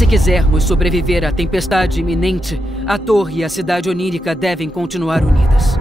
Se quisermos sobreviver à tempestade iminente, a torre e a cidade onírica devem continuar unidas.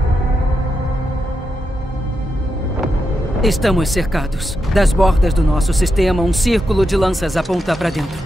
Estamos cercados. Das bordas do nosso sistema, um círculo de lanças aponta para dentro.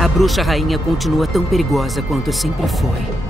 A bruxa rainha continua tão perigosa quanto sempre foi.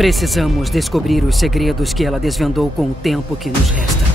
Precisamos descobrir os segredos que ela desvendou com o tempo que nos resta.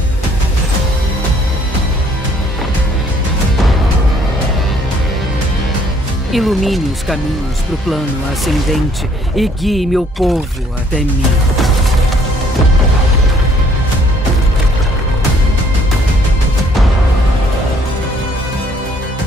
Ilumine os caminhos para o plano ascendente e guie meu povo até mim.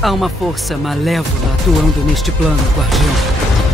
Há uma força malévola atuando neste plano, Guardião.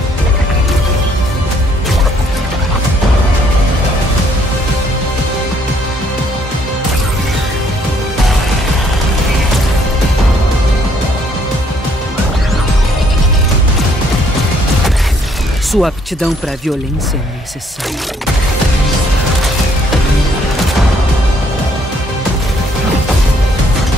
Sua aptidão para a violência é necessária.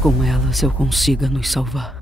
Com elas eu consiga nos salvar.